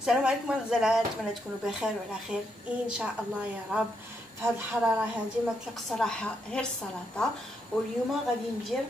السلام عليكم الغزالات نتمنى تكونوا بخير وعلى خير. إن شاء الله يا رب. في هذه الحراره هذه ما طلق الصراحه غير السلطه واليوم غادي ندير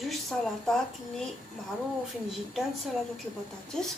جوج سلطات اللي معروفين جدا سلطة البطاطس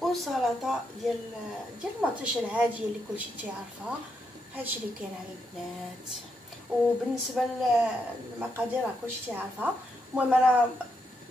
وسلطة ديال ديال المطيشه العادية اللي كلشي تيعرفها هادشي اللي كاين على البنات وبالنسبة للمقادير كلشي تيعرفها المهم أنا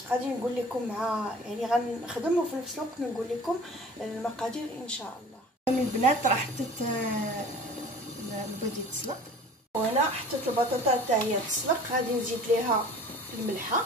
غادي نقول لكم مع يعني غنخدم وفي نفس الوقت نقول لكم المقادير إن شاء الله. البنات راه حطيت آه، البيض يتسلق وهنا حطيت البطاطا حتى هي تسلق. غادي نزيد ليها الملحة.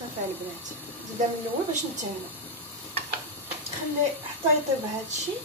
صافي البنات. زيدها من الأول باش نتهنى. خلي حتى يطيب هذا الشيء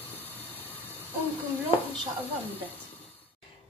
ونكملو إن شاء الله من بعد.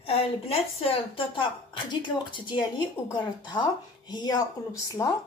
البنات البطاطا خديت الوقت ديالي وقرطتها هي البصله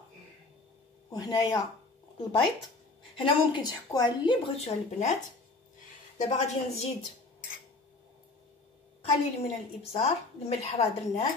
وهنايا البيض. هنا ممكن تحكوها اللي بغيتوها البنات. دابا غادي نزيد قليل من الإبزار. الملح راه درناه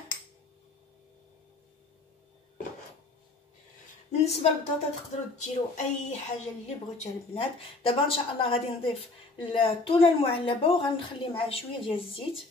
بالنسبة للبطاطا تقدروا ديروا أي حاجة اللي بغيتوها البنات. دابا إن شاء الله غادي نضيف التونة المعلبة وغنخلي معاه شوية ديال الزيت.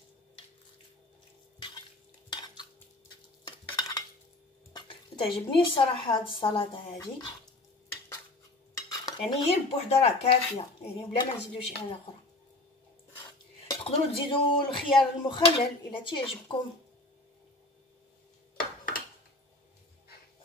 تعجبني الصراحة هاد السلطة هادي. يعني هي بوحدة راه كافية. يعني بلا ما نزيدو شي حاجة أخرى. تقدروا تزيدوا الخيار المخلل إلا تعجبكم.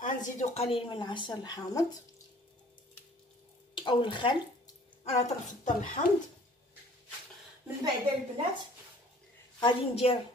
غنزيدو قليل من العسل الحامض أو الخل. أنا تنفضل الحامض. من بعد البنات غادي ندير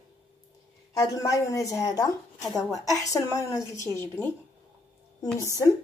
هذا المايونيز هذا هذا هو أحسن مايونيز اللي تيعجبني. من السم.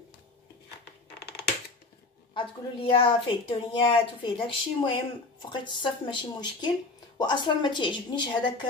غتقولوا لي فيه الدنيات وفيه داكشي المهم فوقيت الصف ماشي مشكل. واصلا ما تعجبنيش هذاك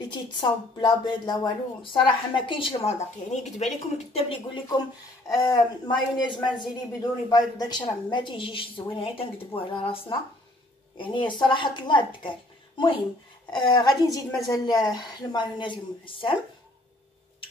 اللي تيتصاوب بلا بيض لا والو. صراحة ما كاينش المذاق. يعني يكذب عليكم الكذاب اللي يقول لكم آه مايونيز منزلي بدون بيض وداكشي راه ما تيجيش زوين. يعني تنكذبوا على راسنا. يعني صراحة الله الذكر المهم آه غادي نزيد مازال المايونيز المعسم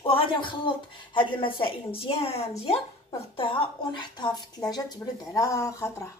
وغادي نخلط هاد المسائل مزيان مزيان نغطيها ونحطها في الثلاجه تبرد على خاطرها.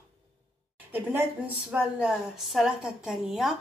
البنات بالنسبة للسلطة الثانية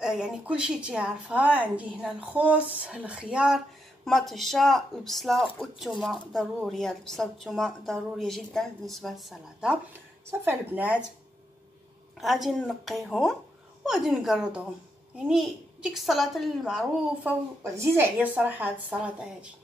آه، يعني كل شيء تعرفها عندي هنا الخوص الخيار مطيشه البصلة والثومه ضروريه البصلة والثومه ضرورية جدا بالنسبة للسلطة. صافي البنات غادي نقيهم وغادي نقرضهم يعني ديك السلطه المعروفة وعزيزة عليا الصراحة هاد السلطه هادي.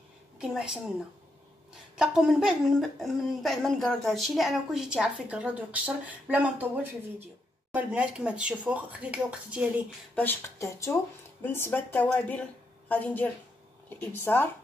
كاين ما أحسن منها. تلاقوا من بعد من, من بعد ما نقرض هادشي لأن كلشي تيعرف يقرض ويقشر بلا ما نطول في الفيديو. البنات كما تشوفوا خديت الوقت ديالي باش قطعته بالنسبة للتوابل غادي ندير الإبزار.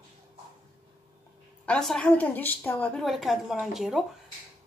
أنا صراحة ما تنديرش التوابل ولكن هاد المرة نديرو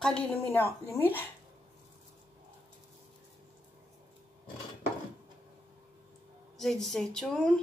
قليل من الملح. زيت الزيتون.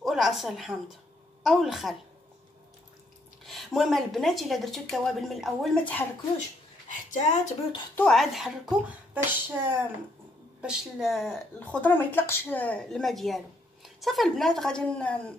والعسل الحامض أو الخل. المهم البنات إلا درتو التوابل من الأول ما تحركوش حتى تبغيو تحطوه عاد حركوا باش باش الخضرة ما يطلقش الماء ديالو. صافي البنات غادي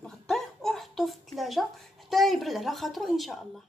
نغطيه ونحطوه في الثلاجه حتى يبرد على خاطرو إن شاء الله.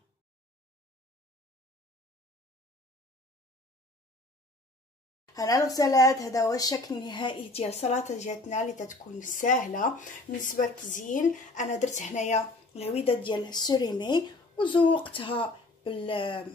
هنا الغزالات هذا هو الشكل النهائي ديال السلطه ديالتنا اللي تتكون سهلة بالنسبة للتزيين. أنا درت هنايا العويدة ديال السوريمي وزوقتها بال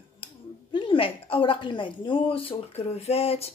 بالمعد أوراق المعدنوس والكروفات.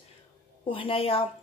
وهنايا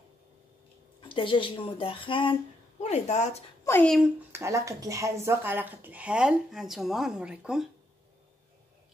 الدجاج المدخن وريضات المهم على قد الحال الزوق على قد الحال هانتوما نوريكم.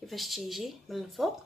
كيفاش تيجي من الفوق؟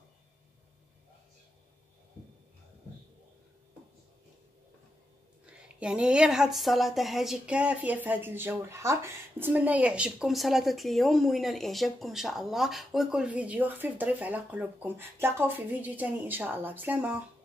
يعني غير هاد السلطة هذه كافية في هذا الجو الحار. نتمنى يعجبكم سلطة اليوم وينال إعجابكم إن شاء الله. ويكون الفيديو خفيف ظريف على قلوبكم. تلاقاو في فيديو تاني إن شاء الله. بسلامة.